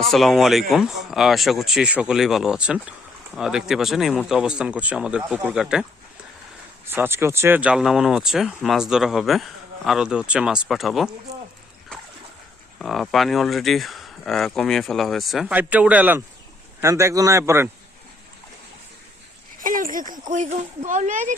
আসসালামু আলাইকুম। আশা করছি সকলেই ভালো আছেন। দেখতে পাচ্ছেন এই মুহূর্তে অবস্থান করছে আমাদের পুকুর ঘাটে আজকে হচ্ছে জাল নামানো হচ্ছে মাছ ধরা হবে আরদে হচ্ছে মাছ পাঠাবো। পানি অলরেডি কমিয়ে ফেলা হয়েছে। পাইপটা উড়ে এলান। হ্যাঁ তো একজন আয় পড়েন।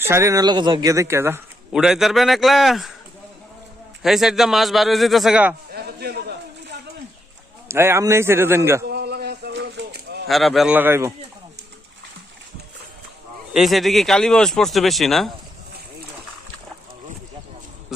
সারি লোক গিয়ে দেখে যা। উড়াই পারবেন একলা? এই সাইডটা মাছ বার হয়ে যেতেছে গা। এই আমনে সাইডে দেন গা। হ্যাঁ বেল লাগাইব। এই সাইডে কি কালী বয়স পড়ছে বেশি না?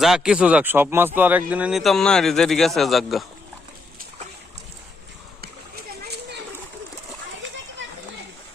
যাক, কিছু যাক, সব মাছ তো আর একদিনে নিতাম না রিজেরি গেছে, যাক গা।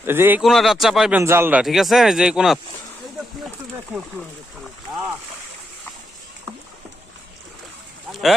এই যে এই কোনা রাচ্চা পাইবেন জালটা, ঠিক আছে? এই যে এই কোনা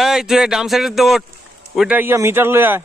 এই, তুই ডাম সাইডের তো। ওইটা ইয়া মিটার লই আয়।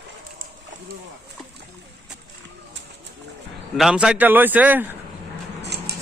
ডাম সাইডটা লইছে।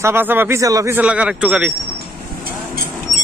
সাফা সাফা পিছে লা, পিছে লাগা আর একটু গাড়ি।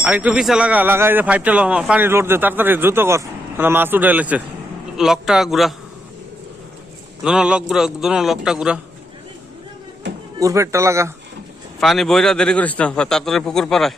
আর একটু পিছে লাগা, লাগাই যে ফাইভটা লো, পানি লোড দে, তাড়াতাড়ি দ্রুত কর। মাছ উঠে এলেছে লকটা গুড়া। দোনো লক গুড়া, দোনো লকটা গুড়া। উর্ফেরটা লাগা। পানি বইরা দেরি করিস না, তাড়াতাড়ি পুকুর পাড়ায়।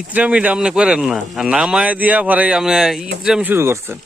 ইত্রামি আপনি করেন না। আর নামায় দিয়া পরে আপনি ইত্রামি শুরু করছেন।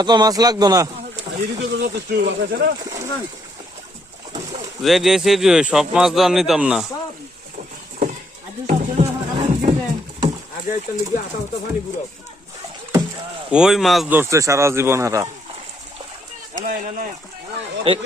এত মাছ লাগতো না। রেডি সেডি সব মাছ আর নিতাম না। কই মাছ ধরছে সারা জীবন হারা এই-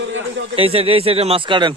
এই সাইডে এই সাইডে মাছ কাটেন।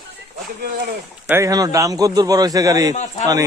এই হেন দাম কত দূর বড় হয়েছে গাড়ি পানি।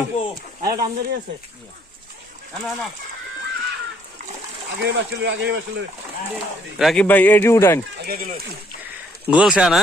রাকিব ভাই এডি উঠান গোলসা না?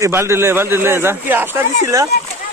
এই বালতি লে বালতি লে যা।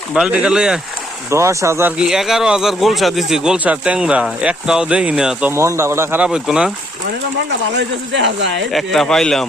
বালতি গেলে দশ হাজার কি এগারো হাজার গোলসা দিছি গোলসা ট্যাংরা। একটাও দেখি না, তো মনটা বড় খারাপ হইতো না। একটা পাইলাম।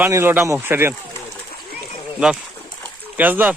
পানি লো ডামো সেরিয়ান ধর ক্যাশ ধর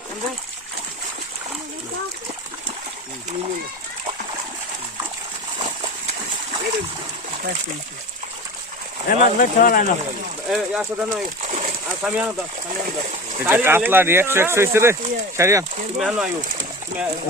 এটা কাতলা একশো হয়েছে রে সেরিয়ান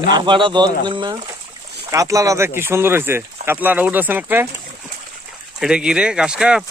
নাফাটা ধর নিম্মা কাতলাটা দেখ কি সুন্দর হয়েছে কাতলাটা উঠেছেন একটা এটা কি রে ঘাস কাপ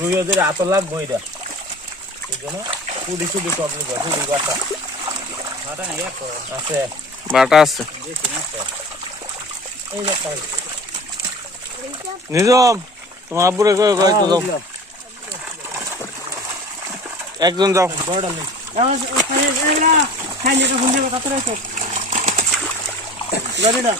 রুইদের লাগবো এটা আছে বাটা আছে নিজম তোমার আব্বুরে কয় কয় তো যাও একজন যাও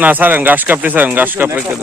না ছাড়েন ঘাস কাপড়ি ছাড়েন ঘাস কাপ রেখে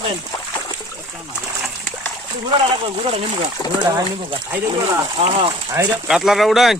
দেন কাতলাটা উড়ান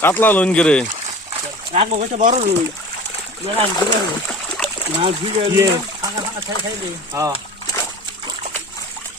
কাতলা লোন করে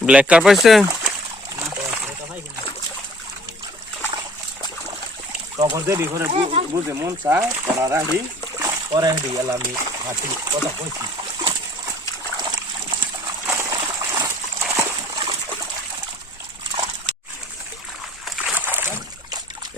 ব্ল্যাক কার পাইছে তখন যদি করে বুঝে মন চায় করা রাখি পরে হেঁটে গেলাম আমি হাতি কথা কইছি।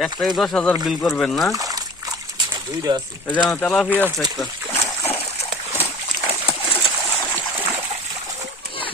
একটাই দশ হাজার বিল করবেন না? দুইটা আছে। এই যে আমার আছে একটা।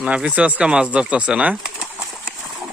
না পিছু আজকে মাছ ধরতেছে না?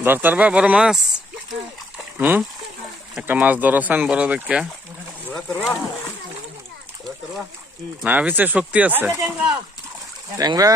ধরতার বা বড় মাছ? হুম? একটা মাছ ধরছেন বড় দেখে। না পিছে শক্তি আছে। ট্যাংরা?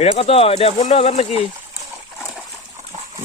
এটা কত? এটা পনেরো হাজার নাকি?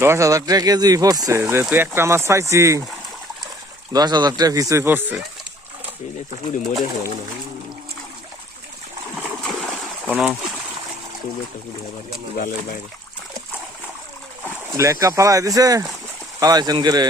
দশ হাজার টাকা কেজি পড়ছে যে তুই একটা মাছ পাইছি দশ হাজার টাকা পিছুই পড়ছে। কোনো কাপ ফালাই দিছে ফালাইছেন কে রে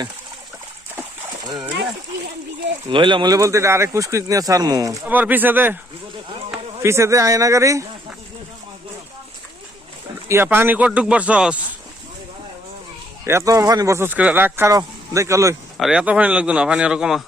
লইলাম বলে বলতে এটা আরেক পুষ্কুচ নিয়ে সারমু আবার পিছে দে। পিছে দে আয়না গাড়ি। ইয়া পানি কটুক বরসস এত পানি বরসস করে রাখ কারও দেখ লই। আর এত পানি লাগতো না, পানি আরও কমা।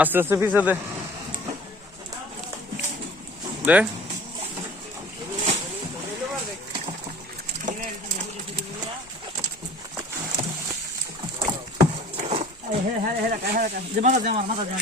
আস্তে আস্তে পিছে দে। দে।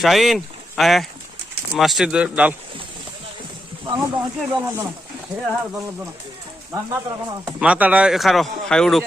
শাহিন, আয় মাছটি দে- ডাল। মাথাটা খারো হাই উড়ুক।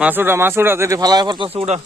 মাছুটা মাছুটা যেটি ফালাই পড়তেছে, উড়া।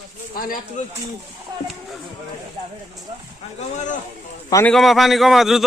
পানি কমা পানি কমা, দ্রুত।